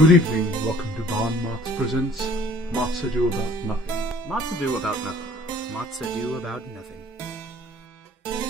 Good evening, welcome to Bon Mots Presents Mots Ado About Nothing, Lots to do about nothing. Lots to do about nothing.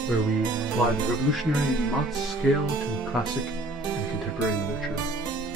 where we apply the revolutionary Mots scale to classic and contemporary literature.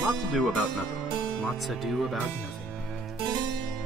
Lots to do about nothing. Lots to do about nothing.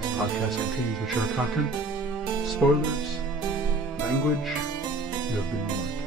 This podcast contains mature content, spoilers, language, you have been warned.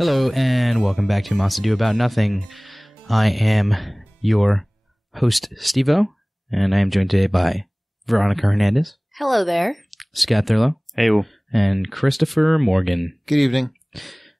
Hello and welcome back to Mots Ado About Nothing. I am your host, Stevo, and I am joined today by Veronica Hernandez, Hello there. Scott Thurlow, Hey, and Christopher Morgan. Good evening.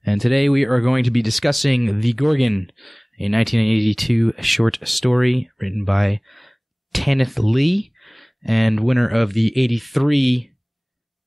And today we are going to be discussing The Gorgon, a 1982 short story written by Tanith Lee and winner of the 83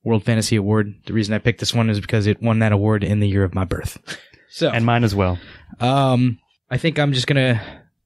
World Fantasy Award. The reason I picked this one is because it won that award in the year of my birth. So, and mine as well. Um, I think I'm just gonna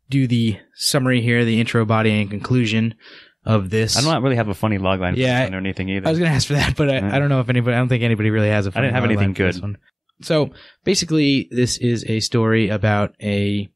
do the summary here, the intro, body, and conclusion of this. I don't really have a funny logline for Yeah, or anything either. I was gonna ask for that, but I, Yeah. I don't know if anybody. I don't think anybody really has a. I didn't have funny anything good. So basically, this is a story about a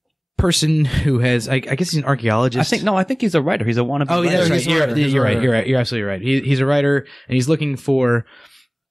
person who has. I, I guess he's an archaeologist. I think no, I think he's a writer. He's a wannabe. Oh, yeah, writer. that's right. He's a You're, writer. He's a you're right. You're right. You're absolutely right. He, he's a writer, and he's looking for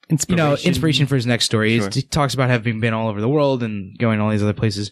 you Inspiration. know inspiration for his next story. Sure. He talks about having been all over the world and going to all these other places,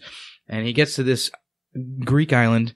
and he gets to this Greek island,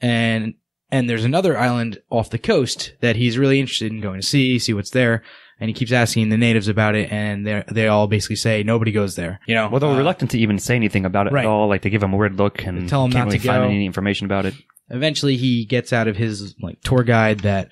and and there's another island off the coast that he's really interested in going to see, see what's there, and he keeps asking the natives about it, and they they all basically say nobody goes there. You know, Well, they're Uh, reluctant to even say anything about it right. at all. Like they give him a weird look and tell him can't not really to find go. any information about it. eventually he gets out of his like tour guide that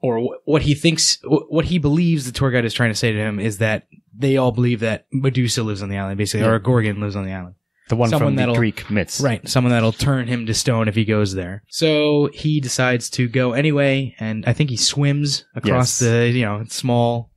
or wh- what he thinks wh- what he believes the tour guide is trying to say to him is that they all believe that Medusa lives on the island basically or Yeah. a gorgon lives on the island The one Someone from the Greek myths. right someone that'll turn him to stone if he goes there so he decides to go anyway and i think he swims across Yes. the you know small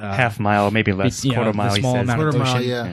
uh, Half mile, maybe less, It's, you know, quarter the mile. he says. amount of Quarter mile, ocean. yeah.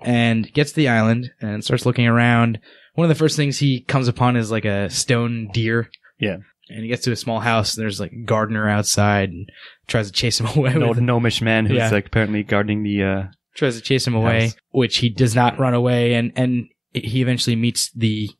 and gets to the island and starts looking around. One of the first things he comes upon is like a stone deer. Yeah. And he gets to a small house and there's like a gardener outside and tries to chase him away. An with old gnomish man who's Yeah. like apparently guarding the. uh tries to chase him away, House. which he does not run away. And, and he eventually meets the,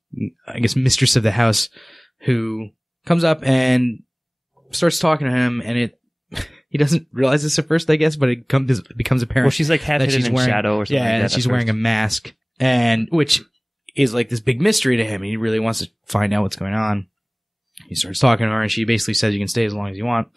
I guess, mistress of the house who comes up and starts talking to him. And it, he doesn't realize this at first, I guess, but it comes, becomes apparent Well, she's like half that hidden she's in wearing- shadow or something. yeah, like and she's wearing a mask, and which is like this big mystery to him. He really wants to find out what's going on. He starts talking to her, and she basically says, "You can stay as long as you want."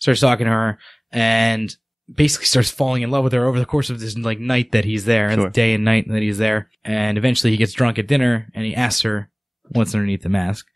Starts talking to her, and basically starts falling in love with her over the course of this like night that he's there, Sure. Day and night that he's there. And eventually, he gets drunk at dinner, and he asks her what's underneath the mask,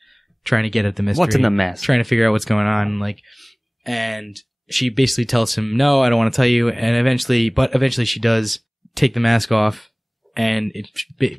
trying to get at the mystery What's in the mask? trying to figure out what's going on like and she basically tells him no i don't want to tell you and eventually but eventually she does take the mask off and it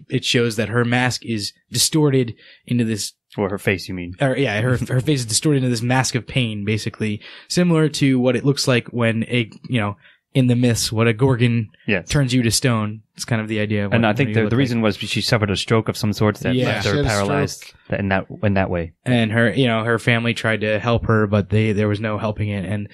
it shows that her mask is distorted into this Or her face, you mean? or yeah her her face is distorted into this mask of pain basically similar to what it looks like when a you know in the myths what a gorgon Yes. turns you to stone it's kind of the idea of and I think the, the like. reason was she suffered a stroke of some sort that Yeah. left her paralyzed in that in that way. and her you know her family tried to help her but they there was no helping it and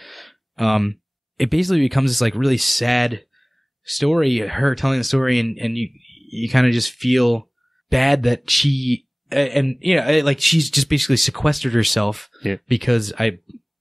um it basically becomes this like really sad story her telling the story and and you you kind of just feel bad that she and you know like she's just basically sequestered herself Yeah. because i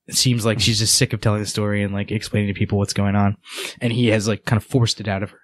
it seems like she's just sick of telling the story and like explaining to people what's going on and he has like kind of forced it out of her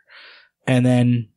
and then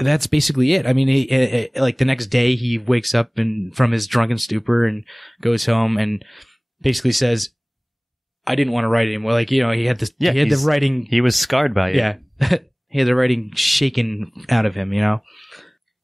that's basically it. I mean, he, like the next day, he wakes up and from his drunken stupor and goes home and basically says, "I didn't want to write anymore." Like you know, he had this. Yeah, he had the he's- writing. He was scarred by it. Yeah, he had the writing shaken out of him. You know,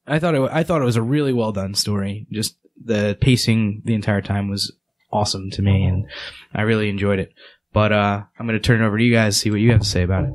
I thought it. I thought it was a really well done story. Just the pacing the entire time was awesome to me, and I really enjoyed it. But uh, I'm going to turn it over to you guys. See what you have to say about it.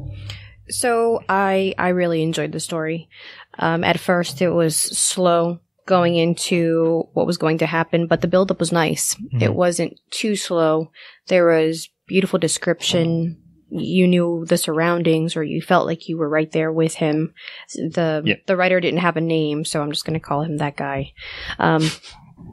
So I I really enjoyed the story. Um, at first, it was slow going into what was going to happen, but the buildup was nice. Mhm. It wasn't too slow. There was beautiful description. You knew the surroundings, or you felt like you were right there with him. The Yeah. the writer didn't have a name, so I'm just going to call him that guy. Um,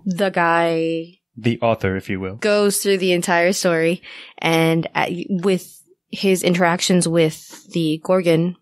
the guy The author, if you will. goes through the entire story and uh, with his interactions with the Gorgon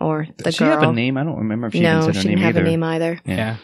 or the Does she girl. have a name? I don't remember if she even no, said she didn't have either. a name either. Yeah. Yeah.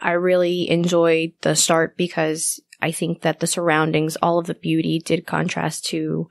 I really enjoyed the start because I think that the surroundings, all of the beauty did contrast to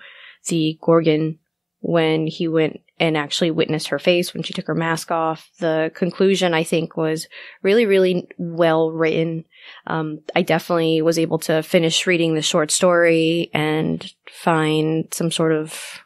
the Gorgon when he went and actually witnessed her face when she took her mask off. The conclusion, I think, was really, really well written. Um, I definitely was able to finish reading the short story and find some sort of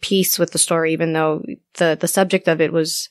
peace with the story, even though the, the subject of it was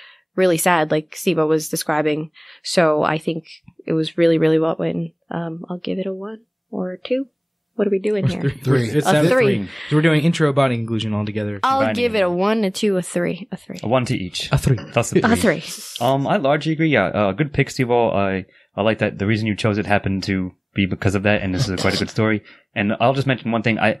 really sad, like Stevo was describing. So I think it was really, really well written. Um, I'll give it a one or a two. What are we doing here? three. Three. It's A seven. three. So we're doing intro body inclusion all together. I'll give it a one, a two, a three, a three. A one to each. A three. That's a three. A three. Um, I largely agree. Yeah, uh, good pick, Steve. I I like that. The reason you chose it happened to be because of that, and this is quite a good story. And I'll just mention one thing. I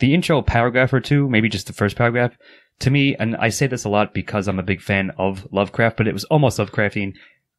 the intro paragraph or two, maybe just the first paragraph, to me, and I say this a lot because I'm a big fan of Lovecraft, but it was almost Lovecraftian.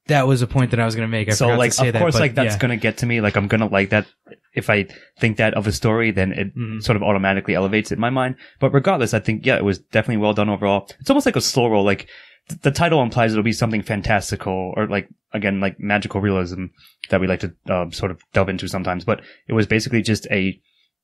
That was a point that I was going to make. I so forgot like, to say of course, but like that's yeah. gonna get to me. Like I'm gonna like that. If I think that of a story, then it Mhm. sort of automatically elevates it in my mind. But regardless, I think yeah, it was definitely well done overall. It's almost like a slow roll. Like th- the title implies it'll be something fantastical or like again like magical realism that we like to uh, sort of delve into sometimes. But it was basically just a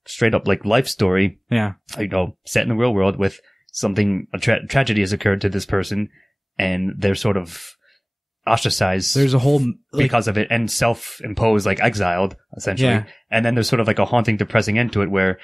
straight up like life story, Yeah. you know, set in the real world with something a tra- tragedy has occurred to this person, and they're sort of ostracized There's a whole like, because of it and self-imposed, like exiled, essentially. Yeah. And then there's sort of like a haunting, depressing end to it where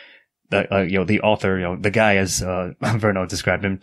the, uh, you know, the author, you know, the guy as, uh, Verno described him,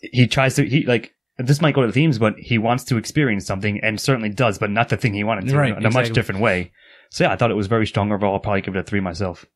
he tries to, he like, this might go to the themes, but he wants to experience something and certainly does, but not the thing he wanted to Right, in a much different way. So yeah, I thought it was very strong overall. I'll probably give it a three myself.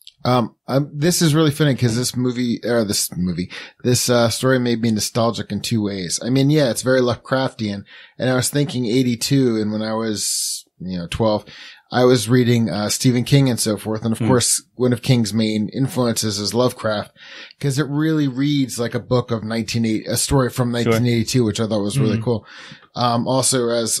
Um, this is really funny because this movie, or this movie, this uh, story made me nostalgic in two ways. I mean, yeah, it's very Lovecraftian, and I was thinking '82, and when I was, you know, 12, I was reading uh, Stephen King and so forth, and of Hmm. course, one of King's main influences is Lovecraft, because it really reads like a book of 1980, a story from 1982, which I thought was really Mhm. cool. Um, also, as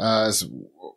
as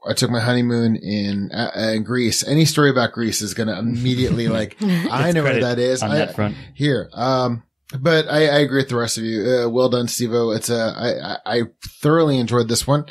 I took my honeymoon in uh, in Greece, any story about Greece is going to immediately like I know where that is. On I, that front. here. Um, but I, I agree with the rest of you. Uh, well done, Stevo. It's a, I I thoroughly enjoyed this one.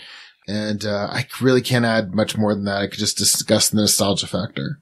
And, uh, I really can't add much more than that. I could just discuss the nostalgia factor.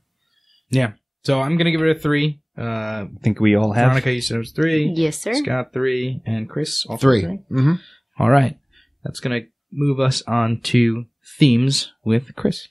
Yeah. So I'm going to give it a three. Uh, I think we all have. Veronica, you said it was three. yes, sir. Scott three, and Chris also Three. Mm-hmm. All right, that's going to move us on to themes with Chris.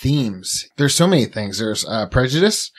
Themes. There's so many things. There's, uh, prejudice.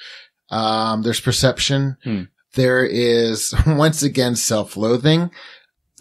Um, there's perception. Hmm. There is once again self-loathing.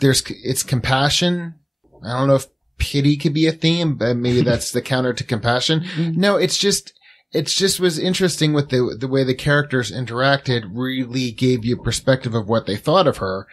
There's, it's compassion. I don't know if pity could be a theme, but maybe that's the counter to compassion. Mm-hmm. No, it's just, it's just was interesting with the, the way the characters interacted really gave you a perspective of what they thought of her.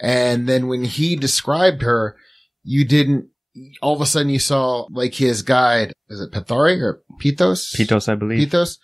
And then when he described her, you didn't, all of a sudden you saw like his guide, is it Pithari or Pithos? Pitos, I believe. Pithos.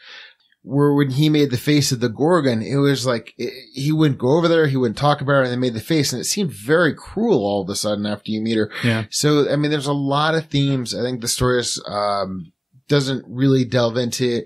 Where when he made the face of the Gorgon, it was like, it, he wouldn't go over there, he wouldn't talk about it, and they made the face, and it seemed very cruel all of a sudden after you meet her. Yeah. So, I mean, there's a lot of themes. I think the story is, um, doesn't really delve into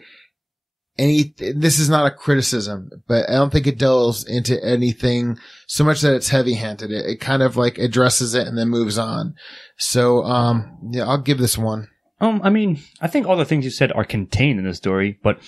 any, this is not a criticism, but I don't think it delves into anything so much that it's heavy handed. It, it kind of like addresses it and then moves on. So, um, yeah, I'll give this one. Um, I mean, I think all the things you said are contained in the story, but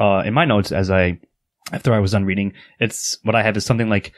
uh, in my notes, as I after I was done reading, it's what I have is something like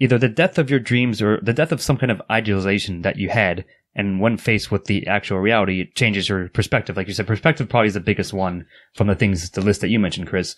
either the death of your dreams or the death of some kind of idealization that you had, and when faced with the actual reality, it changes your perspective. Like you said, perspective probably is the biggest one from the things the list that you mentioned, Chris.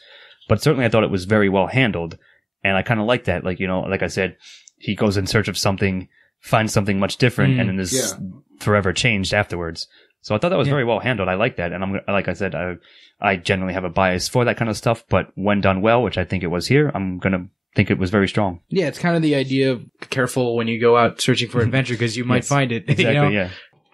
But certainly, I thought it was very well handled, and I kind of like that. Like you know, like I said, he goes in search of something, finds something much different, Mm, and then is yeah. forever changed afterwards. So I thought that was Yeah. very well handled. I like that, and I'm like I said, I I generally have a bias for that kind of stuff, but when done well, which I think it was here, I'm gonna think it was very strong. Yeah, it's kind of the idea of careful when you go out searching for adventure because you might Yes, find it. Exactly. you know? Yeah.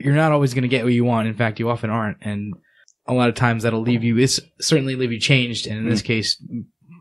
You're not always going to get what you want. In fact, you often aren't. And a lot of times that'll leave you, is certainly leave you changed. And in this case,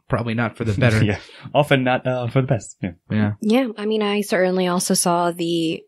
probably not for the better. Mm. yeah. Often not uh, for the best. Yeah. Yeah. Yeah, I mean, I certainly also saw the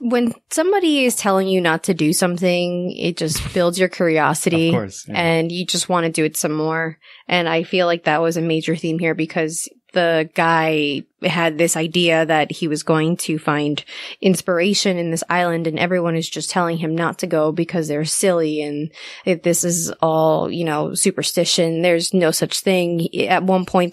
when somebody is telling you not to do something, it just builds your curiosity. Of course. yeah. and you just want to do it some more. And I feel like that was a major theme here because the guy had this idea that he was going to find inspiration in this island and everyone is just telling him not to go because they're silly and if this is all, you know, superstition, there's no such thing. At one point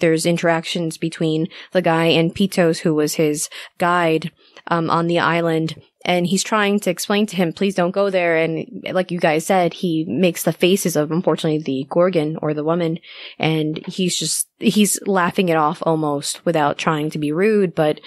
there's interactions between the guy and Pitos who was his guide um, on the island and he's trying to explain to him, please don't go there. And like you guys said, he makes the faces of, unfortunately, the Gorgon or the woman. And he's just, he's laughing it off almost without trying to be rude, but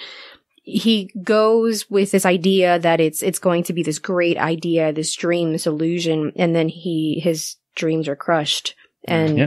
he goes with this idea that it's, it's going to be this great idea, this dream, this illusion. And then he, his dreams are crushed mm-hmm. and Yeah.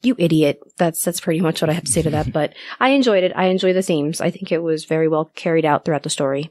you idiot. That's, that's pretty much what I have to say to that. But I enjoyed it. I enjoy the themes. I think it was very well carried out throughout the story.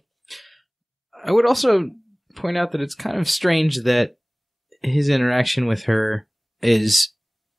I would also point out that it's kind of strange that his interaction with her is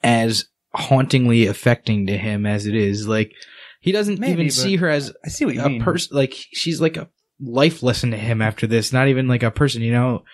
as hauntingly affecting to him as it is. Like he doesn't Maybe, even see her as I see what you a person. Like she's like a life lesson to him after this. Not even like a person, you know.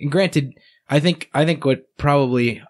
And granted, I think I think what probably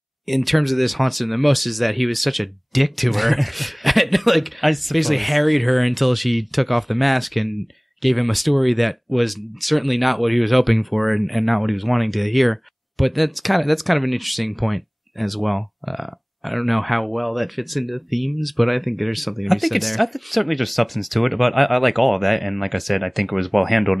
in terms of this haunts him the most is that he was such a dick to her and like I basically harried her until she took off the mask and gave him a story that was certainly not what he was hoping for and, and not what he was wanting to hear. But that's kind of that's kind of an interesting point as well. Uh, I don't know how well that fits into themes, but I think there's something to I be think said it's there. I think certainly there's substance to it, but I, I like all of that, and like I said, I think it was well handled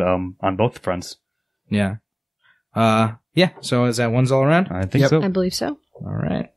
um, on both fronts. yeah. Uh, yeah. So is that one's all around? I think Yep. so. I believe so. All right.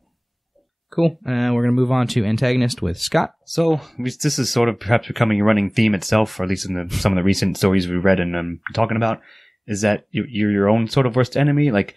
Cool. Uh, we're gonna move on to antagonist with Scott. So this is sort of perhaps becoming a running theme itself, or at least in the, some of the recent stories we read and um, talking about, is that you, you're your own sort of worst enemy. Like,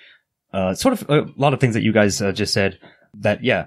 uh, sort of a lot of things that you guys uh, just said. That yeah,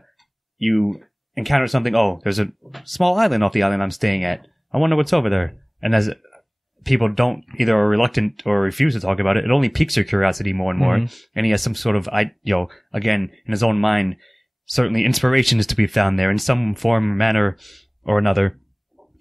you encounter something. Oh, there's a small island off the island I'm staying at. I wonder what's over there. And as people don't either are reluctant or refuse to talk about it, it only piques your curiosity more and more. Mhm. And he has some sort of, I, you know, again in his own mind, certainly inspiration is to be found there in some form or manner or another.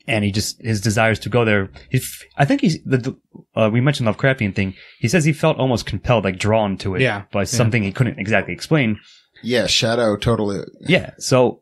And he just his desires to go there. He, f- I think he's the, the uh, we mentioned Lovecraftian thing. He says he felt almost compelled, like drawn to it, Yeah, by something he couldn't exactly explain. Yeah, Shadow totally. Yeah. So,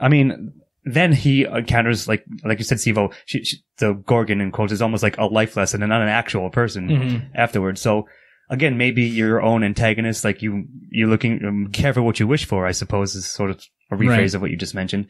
I mean, then he encounters like like you said, Stevo. She, she, the Gorgon in quotes is almost like a life lesson and not an actual person Mhm. afterwards. So again, maybe your own antagonist, like you, you're looking um, careful what you wish for. I suppose is sort of a rephrase Right. of what you just mentioned.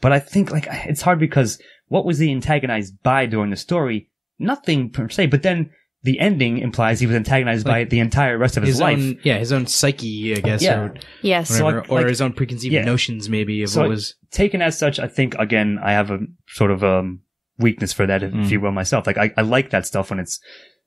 But I think like it's hard because what was he antagonized by during the story? Nothing per se. But then the ending implies he was antagonized by the entire rest of his, His life. own, yeah, his own psyche, I guess, Yeah. or Yes. So, whatever, like- or like- his own preconceived yeah. notions, maybe of So, what was. taken as such, I think again, I have a sort of um weakness for that, if, Mm. if you will, myself. Like I, I like that stuff when it's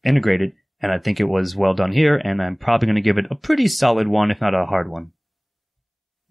integrated, and I think it was well done here, and I'm probably going to give it a pretty solid one, if not a hard one.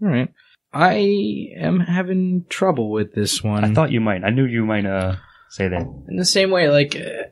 All right. I am having trouble with this one. I thought you might. I knew you might uh say that. in the same way, like uh,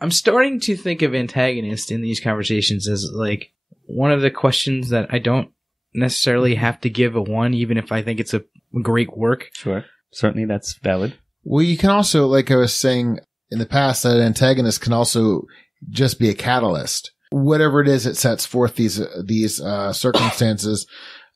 I'm starting to think of antagonist in these conversations as like one of the questions that I don't necessarily have to give a one, even if I think it's a great work. Sure, certainly that's valid. Well, you can also, like I was saying in the past, that antagonist can also just be a catalyst. Whatever it is, it sets forth these uh, these uh, circumstances,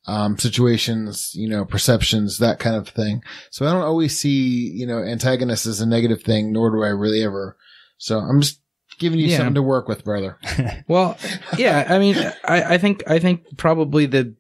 um, situations, you know, perceptions, that kind of thing. So I don't always see, you know, antagonist as a negative thing, nor do I really ever. So I'm just giving you Yeah. something to work with, brother. Well, yeah, I mean, I, I think I think probably the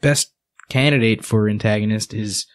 best candidate for antagonist is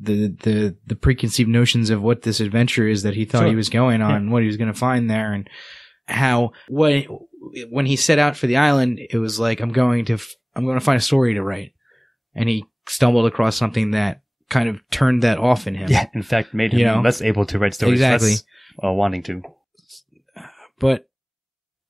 the the the preconceived notions of what this adventure is that he thought he was going on, what he was going to find there, and how when when he set out for the island, it was like I'm going to f- I'm going to find a story to write, and he stumbled across something that kind of turned that off in him. Yeah, in fact, made him You know? less able to write stories. Exactly. less, uh, wanting to. but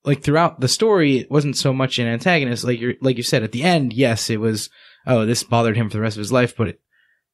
like throughout the story, it wasn't so much an antagonist. Like you like you said at the end, yes, it was. Oh, this bothered him for the rest of his life, but it,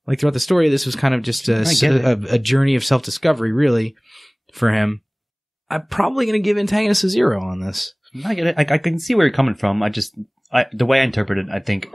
like throughout the story, this was kind of just a, I get it. a, a journey of self discovery, really, for him. I'm probably going to give antagonist a zero on this. I get it. I, I can see where you're coming from. I just I, the way I interpret it, I think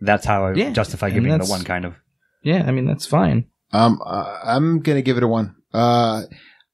that's how I Yeah, justify giving it a one. Kind of. Yeah, I mean that's fine. Um, uh, I'm gonna give it a one. Uh,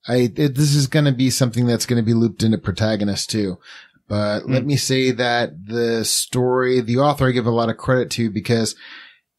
I it, this is going to be something that's going to be looped into protagonist too. But let me say that the story, the author, I give a lot of credit to because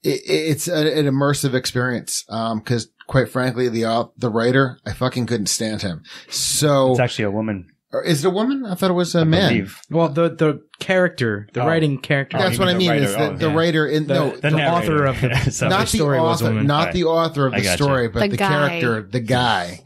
it, it's a, an immersive experience. Um, cause quite frankly, the, au- the writer, I fucking couldn't stand him. So It's actually a woman. or is it a woman? I thought it was a I man. believe. Well, the the character, the Oh. writing character, That's you what I mean mean. the is the, Oh, the yeah. writer in the, no the, narrator. author of the, So- not the the story was a author, woman. not Alright. the author of the gotcha. story, but The the, guy. character, the guy,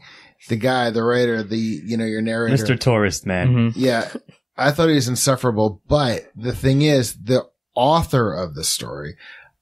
the guy, the writer, the you know your narrator. Mr. Tourist Man. Mhm. Yeah, I thought he was insufferable. But the thing is, the author of the story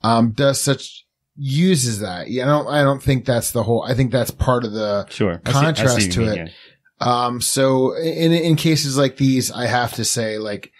um, does such uses that. Yeah, I don't. I don't think that's the whole. I think that's part of the. Sure. I see- I see Contrast what to mean, it. yeah. Um. So in in cases like these, I have to say, like,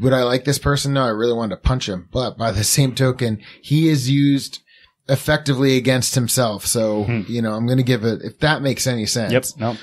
would I like this person? No, I really wanted to punch him. But by the same token, he is used effectively against himself. So Hmm. you know, I'm going to give it. If that makes any sense. Yep. No.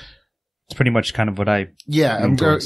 It's pretty much kind of what I. Yeah, I'm Lean going.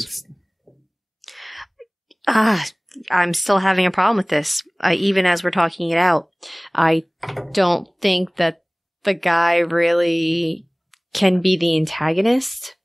I'm still having a problem with this. I, even as we're talking it out, I don't think that the guy really can be the antagonist.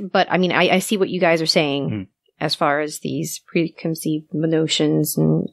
But I mean, I, I see what you guys are saying Hmm. as far as these preconceived notions and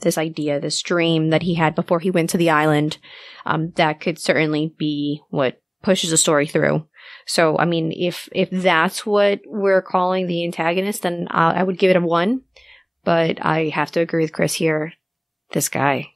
this idea, this dream that he had before he went to the island. Um, that could certainly be what pushes the story through. So, I mean, if if that's what we're calling the antagonist, then I, I would give it a one. But I have to agree with Chris here. This guy,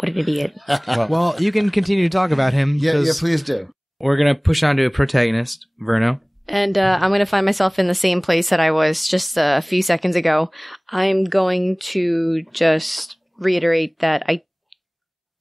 what an idiot! Well, you can continue to talk about him. yeah, yeah, 'cause please do. We're gonna push on to a protagonist, Verno. And uh, I'm going to find myself in the same place that I was just a few seconds ago. I'm going to just reiterate that I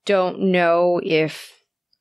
don't know if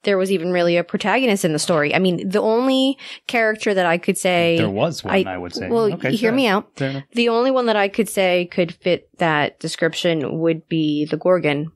there was even really a protagonist in the story. I mean, the only character that I could say There was one, I, would say. Well, okay, hear me out. The only one that I could say could fit that description would be the Gorgon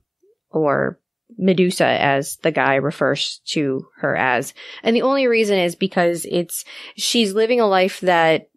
or Medusa as the guy refers to her as. And the only reason is because it's, she's living a life that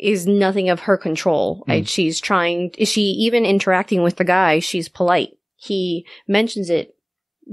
is nothing of her control. Hmm. Like she's trying, is she even interacting with the guy? She's polite. He mentions it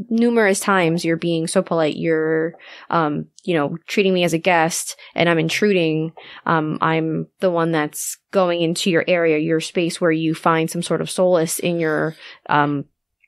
numerous times. You're being so polite. You're, um, you know, treating me as a guest and I'm intruding um, I'm the one that's going into your area, your space where you find some sort of solace in your um,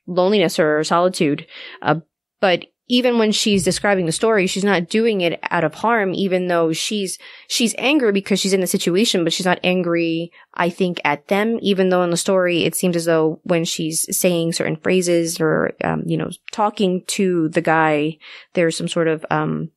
loneliness or solitude. Uh, but even when she's describing the story, she's not doing it out of harm, even though she's she's angry because she's in the situation, but she's not angry, I think, at them. Even though in the story it seems as though when she's saying certain phrases or um, you know talking to the guy, there's some sort of um,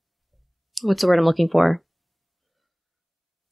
what's the word I'm looking for?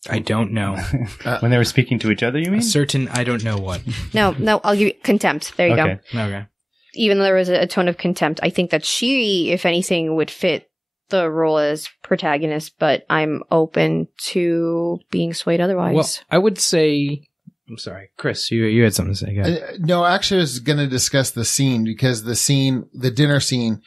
I don't know. when they were speaking to each other, you a mean? certain I don't know what. No, no, I'll give you contempt. There you okay. go. Okay. Even though there was a, a tone of contempt, I think that she, if anything, would fit the role as protagonist, but I'm open to being swayed otherwise. Well, I would say. I'm sorry, Chris. You you had something to say. Uh, no, actually, I was going to discuss the scene because the scene, the dinner scene,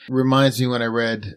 reminds me when I read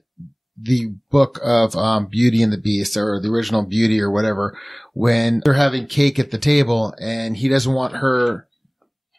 the book of um, Beauty and the Beast or the original Beauty or whatever, when they're having cake at the table and he doesn't want her,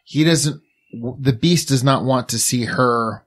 he doesn't, the Beast does not want to see her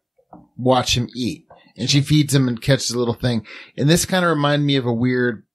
watch him eat. And she feeds him and catches a little thing. And this kind of reminded me of a weird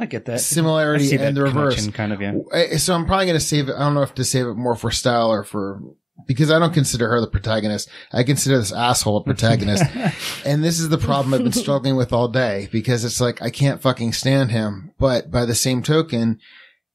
I get that. Similarity and the reverse. kind of, yeah. So I'm probably going to save it. I don't know if to save it more for style or for, because I don't consider her the protagonist. I consider this asshole a protagonist. and this is the problem I've been struggling with all day because it's like, I can't fucking stand him. But by the same token,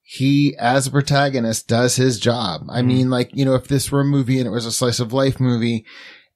he, as a protagonist, does his job. I Mhm. mean, like, you know, if this were a movie and it was a slice of life movie,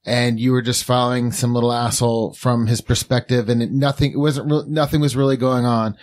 and you were just following some little asshole from his perspective and it, nothing, it wasn't real, nothing was really going on.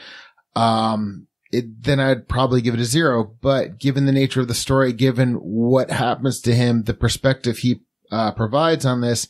Um, it, then I'd probably give it a zero. But given the nature of the story, given what happens to him, the perspective he uh, provides on this,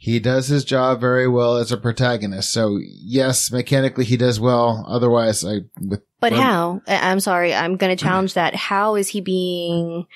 he does his job very well as a protagonist. So yes, mechanically he does well. Otherwise, I with But Well- how? I- I'm sorry. I'm going to challenge that. How is he being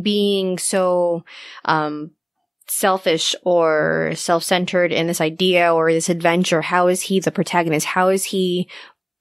being so um selfish or self-centered in this idea or this adventure? How is he the protagonist? How is he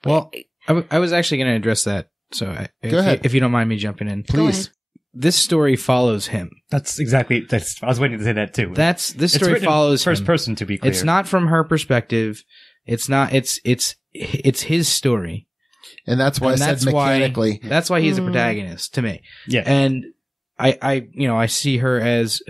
Well, I, w- I was actually going to address that. So I, if, Go ahead. You, if you don't mind me jumping in, please. This story follows him. That's exactly. That's. I was waiting to say that too. That's this It's story written in follows first him. person to be clear. It's not from her perspective. It's not. It's it's it's his story. And that's why And I said that's why- mechanically. That's why he's a Mm. protagonist to me. Yeah. And I, I, you know, I see her as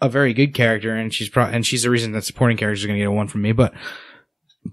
a very good character, and she's pro- and she's the reason that supporting characters are going to get a one from me. But,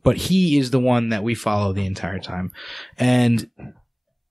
but he is the one that we follow the entire time, and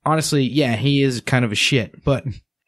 honestly, yeah, he is kind of a shit, but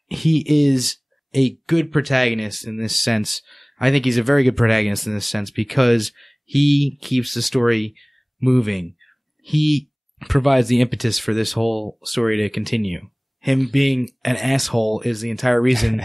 he is a good protagonist in this sense. I think he's a very good protagonist in this sense because he keeps the story moving. He provides the impetus for this whole story to continue. Him being an asshole is the entire reason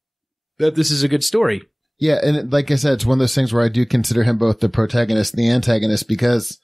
that this is a good story. Yeah, and like I said, it's one of those things where I do consider him both the protagonist and the antagonist because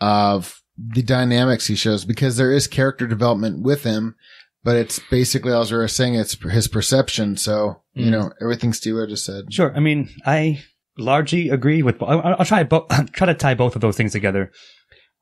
of the dynamics he shows. Because there is character development with him, but it's basically, as we were saying, it's his perception. So you Mm. know everything Steve just said. Sure. I mean, I largely agree with. I- I'll try bo- try to tie both of those things together.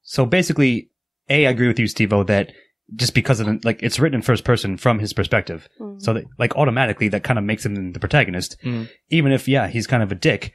So basically, a I agree with you, Steve-O, that just because of the, like it's written in first person from his perspective, Mm. so that like automatically that kind of makes him the protagonist, Mm. even if yeah he's kind of a dick.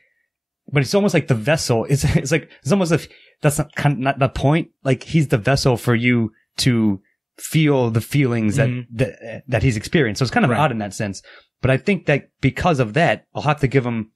But it's almost like the vessel. It's it's like it's almost like that's not kind of not the point. Like he's the vessel for you to feel the feelings that Mhm. that that he's experienced. So it's kind of Right. odd in that sense. But I think that because of that, I'll have to give him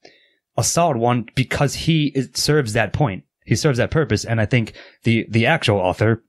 a solid one because he it serves that point. He serves that purpose, and I think the the actual author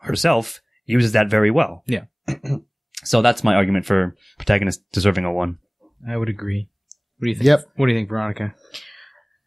herself uses that very well. Yeah. so that's my argument for protagonist deserving a one. I would agree. What do you think? Yep. What do you think, Veronica?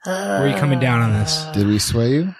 Where are you coming down on this? Did we sway you?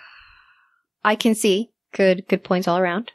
I can see good good points all around.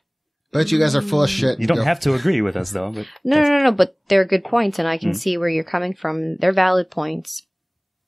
But you guys are full of shit. You don't Go. have to agree with us though. But No, no, no, no, but they're good points, and I can Mm. see where you're coming from. They're valid points.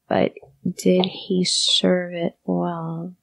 But did he serve it well?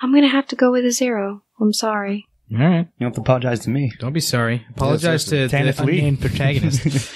I'm gonna have to go with a zero. I'm sorry. All right. you don't have to apologize to me. Don't be sorry. Apologize to Tanith the Lee. unnamed protagonist.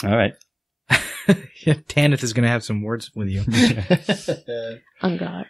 All right. yeah, Tanith is going to have some words with you. On guard.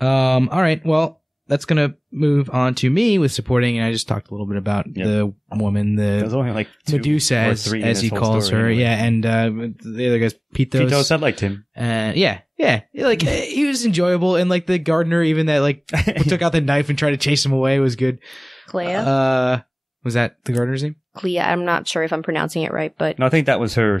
Um, all right. Well, that's going to move on to me with supporting. And I just talked a little bit about Yep. the woman, the only like two Medusa, as, as he calls her. anyway. Yeah. And uh, the other guy's Pitos. Pitos, I liked him. Uh, yeah, yeah. Like uh, he was enjoyable, and like the gardener, even that like took out the knife and tried to chase him away was good. Clea? Uh, was that the gardener's name? Clea, I'm not sure if I'm pronouncing it right, but No, I think that was her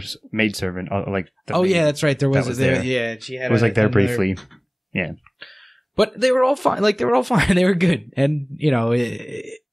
maidservant. uh, Like the oh maid. yeah, that's right. There was, That was there. there. Yeah, she had. it was a- like there another- briefly. But they were all fine. Like they were all fine. They were good, and you know,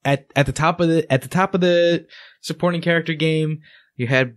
at at the top of the at the top of the supporting character game, you had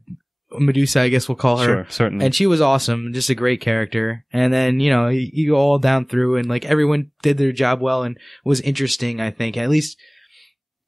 Medusa. I guess we'll call her. Sure, certainly. and she was awesome, just a great character. And then you know you, you go all down through, and like everyone did their job well and was interesting. I think at least,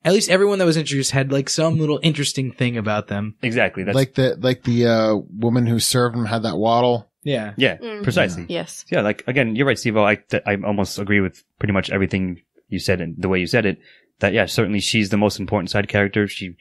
at least everyone that was introduced had like some little interesting thing about them. exactly. That's like the like the uh, woman who served him had that waddle. Yeah, yeah, Mm. precisely. yes. Yeah, like again, you're right, Steve. I th- I almost agree with pretty much everything you said and the way you said it. That yeah, certainly she's the most important side character. She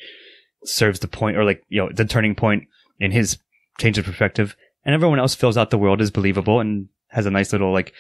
serves the point, or like you know, the turning point in his change of perspective, and everyone else fills out the world is believable and has a nice little like.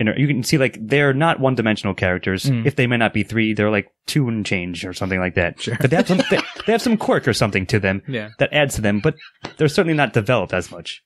Inner, you can see like they're not one dimensional characters. Mm. If they may not be three, they're like two and change or something like that. Sure. But they have some they, they have some quirk or something to them yeah. that adds to them, but they're certainly not developed as much.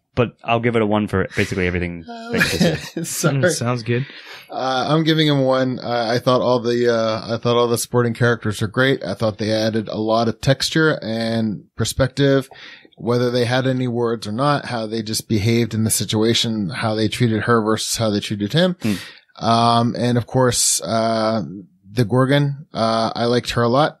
But I'll give it a one for basically everything. that you just said. Sorry. Mm, sounds good. Uh, I'm giving him one. Uh, I thought all the uh, I thought all the supporting characters are great. I thought they added a lot of texture and perspective, whether they had any words or not. How they just behaved in the situation, how they treated her versus how they treated him. Hmm. Um, and of course, uh, the Gorgon. Uh, I liked her a lot,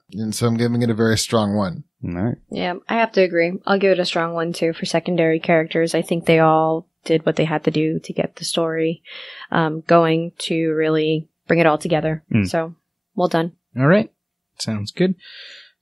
and so I'm giving it a very strong one. All right. Yeah, I have to agree. I'll give it a strong one too for secondary characters. I think they all did what they had to do to get the story um, going to really bring it all together. Mm. So well done. All right, sounds good.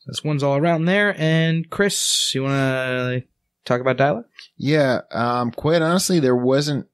This one's all around there. And Chris, you want to talk about dialogue? Yeah, um, quite honestly, there wasn't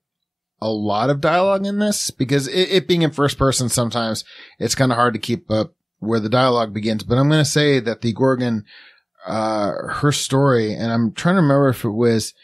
a lot of dialogue in this because it, it being in first person, sometimes it's kind of hard to keep up where the dialogue begins. But I'm going to say that the Gorgon, uh, her story, and I'm trying to remember if it was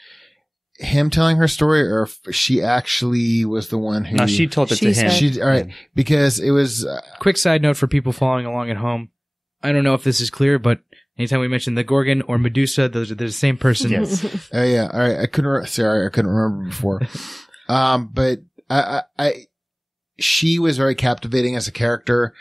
him telling her story or if she actually was the one who. No, she told it She to him. She, all right, because it was, uh, Quick side note for people following along at home. I don't know if this is clear, but anytime we mention the Gorgon or Medusa, those are they're the same person. Yes. Oh yeah, all right. I couldn't. Re- sorry, I couldn't remember before. um, but I, I, I, she was very captivating as a character.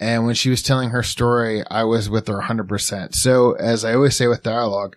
And when she was telling her story, I was with her 100%. So as I always say with dialogue,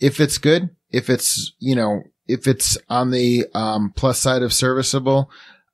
if it's good, if it's, you know, if it's on the, um, plus side of serviceable,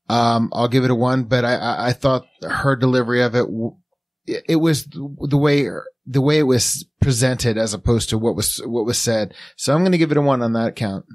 um, I'll give it a one, but I, I, I thought her delivery of it, it was the way, the way it was presented as opposed to what was, what was said. So I'm going to give it a one on that count.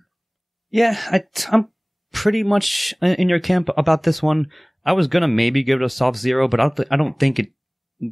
Yeah, I, I'm pretty much in your camp about this one. I was gonna maybe give it a soft zero, but I don't, th- I don't think it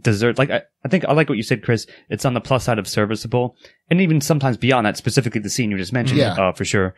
deserves. Like, I, I think I like what you said, Chris. It's on the plus side of serviceable, and even sometimes beyond that. Specifically, the scene you just mentioned, Yeah. uh, for sure.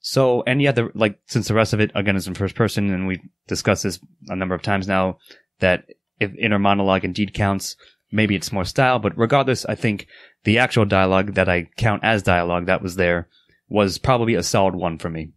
So, and yeah, the like since the rest of it again is in first person, and we've discussed this a number of times now that if inner monologue indeed counts, maybe it's more style. But regardless, I think the actual dialogue that I count as dialogue that was there was probably a solid one for me.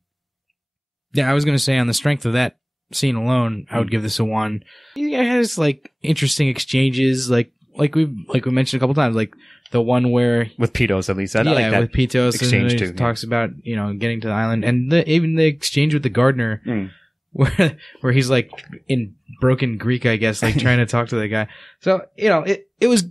Yeah, I was gonna say on the strength of that scene alone, I would give this a one. It has like interesting exchanges, like like we like we mentioned a couple times, like the one where with Pitos at least. I, yeah, like that. with Pitos exchange and too, yeah. talks about you know getting to the island and the, even the exchange with the gardener Mm. where where he's like in broken Greek, I guess, like trying to talk to the guy. So you know it it was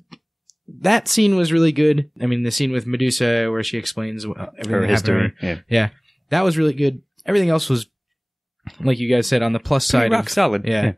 that scene was really good. I mean, the scene with Medusa where she explains uh, everything her that happened to her. history. Yeah. that was really good. Everything else was like you guys said on the plus Pretty side. rock Of, solid. yeah.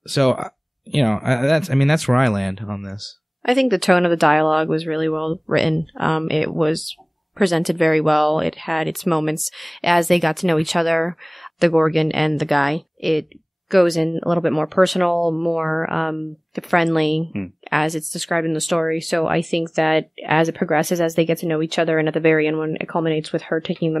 So uh, you know uh, that's I mean that's where I land on this. I think the tone of the dialogue was really well written. Um, it was presented very well. It had its moments as they got to know each other, the Gorgon and the guy. It goes in a little bit more personal, more um, friendly Hmm. as it's described in the story. So I think that as it progresses, as they get to know each other, and at the very end when it culminates with her taking the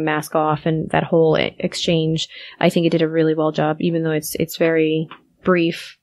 mask off and that whole exchange, I think it did a really well job. Even though it's it's very brief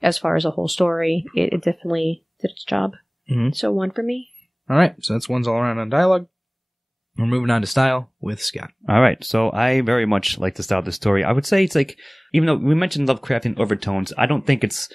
as far as a whole story, it, it definitely did its job. Mhm. So one for me. All right, so that's one's all around on dialogue. We're moving on to style with Scott. All right. So I very much like the style of the story. I would say it's like, even though we mentioned Lovecraftian overtones, I don't think it's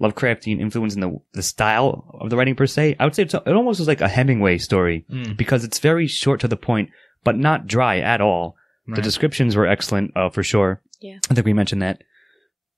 Lovecraftian influence in the the style of the writing per se. I would say it's, it almost is like a Hemingway story because it's very short to the point, but not dry at all. The descriptions were excellent, uh, for sure. Yeah. I think we mentioned that.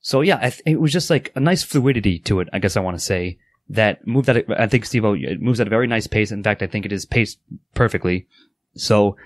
So yeah, I th- it was just like a nice fluidity to it. I guess I want to say that moved at. I think Steve it moves at a very nice pace. In fact, I think it is paced perfectly. So,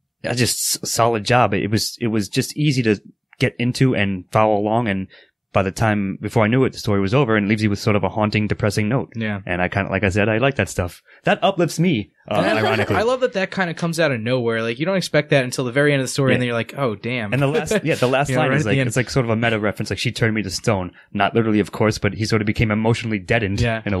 I just solid job. It was it was just easy to get into and follow along. And by the time before I knew it, the story was over and leaves you with sort of a haunting, depressing note. Yeah. And I kind of, like I said, I like that stuff. That uplifts me, uh, I- ironically. I love that that kind of comes out of nowhere. Like you don't expect that until the very end of the story, Yeah. and then you're like, "Oh, damn!" And the last, yeah, the last You know, line right is like it's like sort of a meta reference. Like she turned me to stone, not literally, of course, but he sort of became emotionally deadened Yeah. in a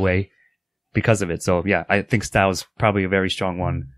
way because of it. So yeah, I think style is probably a very strong one.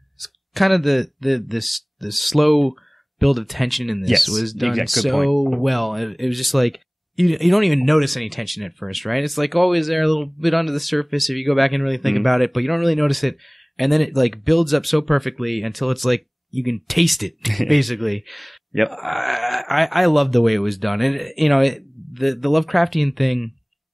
Kind of the the this the slow build of tension in this Yes, was done exact- so well. It, it was just like you you don't even notice any tension at first, right? It's like always there a little bit under the surface if you go back and really think Mhm. about it, but you don't really notice it, and then it like builds up so perfectly until it's like you can taste it basically. Yep. I, I I love the way it was done, and you know it, the the Lovecraftian thing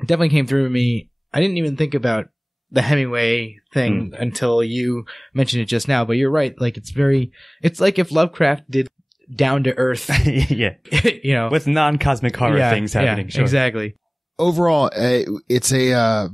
definitely came through to me. I didn't even think about the Hemingway thing until you mentioned it just now, but you're right. Like it's very, it's like if Lovecraft did down to earth, yeah, you know, with non-cosmic horror Yeah, things happening. yeah, sure. exactly. overall, uh, it's a, uh,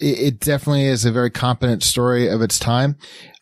it, it definitely is a very competent story of its time.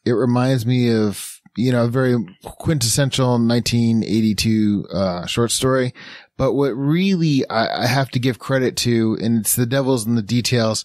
It reminds me of, you know, a very quintessential 1982, uh, short story. But what really I, I have to give credit to, and it's the devil's in the details,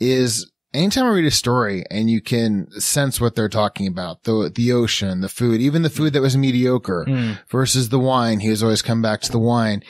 is anytime I read a story and you can sense what they're talking about, the, the ocean, the food, even the food that was mediocre Mm. versus the wine. He has always come back to the wine.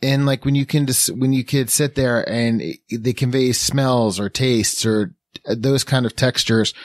And like when you can just, when you could sit there and they convey smells or tastes or those kind of textures, uh,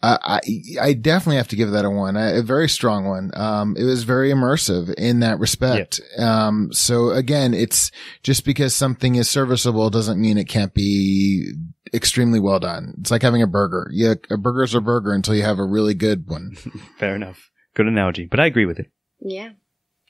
I, I definitely have to give that a one, a, a very strong one. Um, it was very immersive in that respect. Um, so again, it's just because something is serviceable doesn't mean it can't be extremely well done. It's like having a burger. Yeah, a burger's a burger until you have a really good one. Fair enough. Good analogy, but I agree with it. Yeah.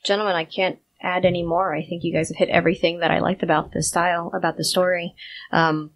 Gentlemen, I can't add any more. I think you guys have hit everything that I liked about the style, about the story. Um,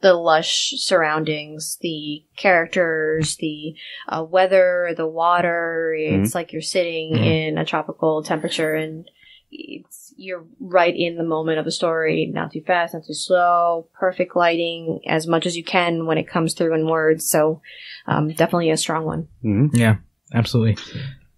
the lush surroundings, the characters, the uh, weather, the water. It's like you're sitting Mhm. in a tropical temperature and it's you're right in the moment of the story, not too fast, not too slow, perfect lighting as much as you can when it comes through in words. So um, definitely a strong one. hmm Yeah, absolutely.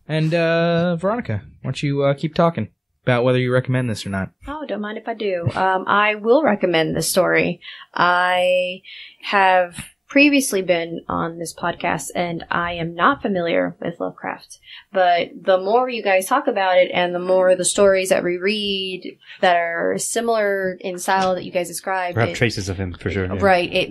And uh, Veronica, why don't you uh, keep talking about whether you recommend this or not? Oh, don't mind if I do. Um, I will recommend this story. I have previously been on this podcast and I am not familiar with Lovecraft. But the more you guys talk about it and the more the stories that we read that are similar in style that you guys describe, Perhaps it- traces of him for sure. yeah. right, it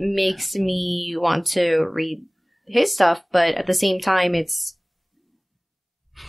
makes me want to read his stuff, but at the same time, it's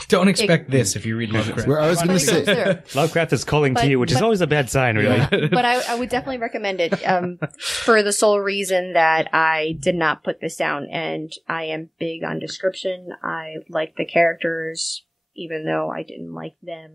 Don't expect this if you read Lovecraft. Where I was going to But it say. Lovecraft is calling But- to you, which is always a bad sign, really. but I, I would definitely recommend it um, for the sole reason that I did not put this down, and I am big on description. I like the characters, even though I didn't like them.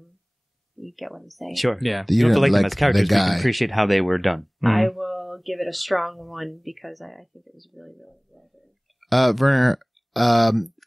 You get what I'm saying? Sure. yeah. You, You don't have to didn't like them as characters, the but you appreciate how they were done. I Mhm. will give it a strong one because I, I think it was really, really well done. uh, Werner, um, s-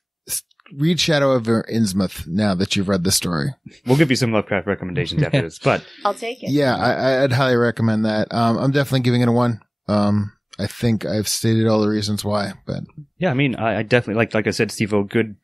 read Shadow of Innsmouth now that you've read the story. We'll give you some Lovecraft recommendations after this, but I'll take it. Yeah, I, I'd highly recommend that. Um, I'm definitely giving it a one. Um, I think I've stated all the reasons why, but yeah, I mean, I, I definitely like, like I said, Steve, a good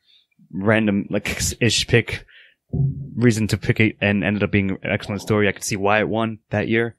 random like ish pick reason to pick it and ended up being an excellent story. I could see why it won that year.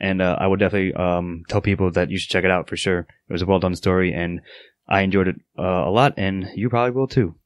And, uh, I would definitely, um, tell people that you should check it out for sure. It was a well done story and I enjoyed it, uh, a lot and you probably will too.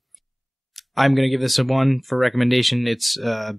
I'm going to give this a one for recommendation. It's a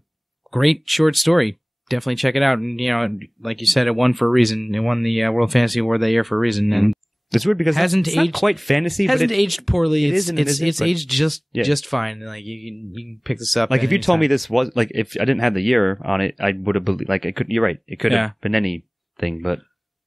great short story. Definitely check it out. And, you know, like you said, it won for a reason. It won the uh, World Fantasy Award that year for a reason. And It's weird because Hasn't it's not aged- quite fantasy, but hasn't it, aged poorly. it it's it's, it's aged just Yeah. just fine. Like you can you can pick this up. like if you told me this was like if I didn't have the year on it, I would have believed like it could. You're right. It could Yeah. have been anything, but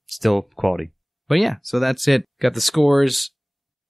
still quality. But yeah, so that's it. Got the scores.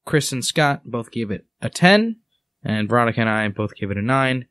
Chris and Scott both gave it a 10, and Veronica and I both gave it a 9,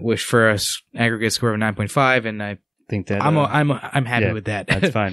which for us aggregate score of 9.5, and I, think that I'm, uh, a, I'm, a, I'm happy yeah, with that. that's fine.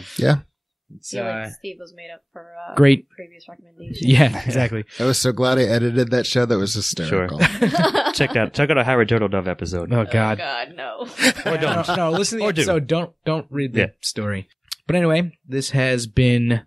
It's, feel uh, Steve was made up for uh, great. previous recommendations. yeah, exactly. I was so glad I edited that show. That was hysterical. check out check out a Howard Turtledove episode. Oh, Oh God. God, no. Or don't. No, no, listen to the Or do. episode. Don't, don't read the Yeah. story. But anyway, this has been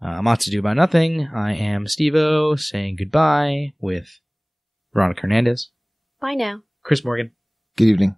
uh, Mots Ado About Nothing. I am Stevo saying goodbye with Veronica Hernandez, Bye now. Chris Morgan, Good evening.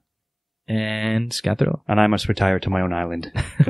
and Scott Thurlow. And I must retire to my own island.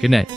Good night.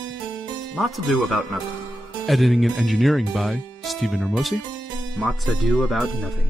Mots Ado about nothing. Editing and engineering by Stephen Hermosi. Mots Ado about nothing.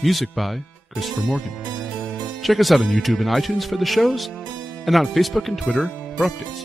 Music by Christopher Morgan. Check us out on YouTube and iTunes for the shows, and on Facebook and Twitter for updates.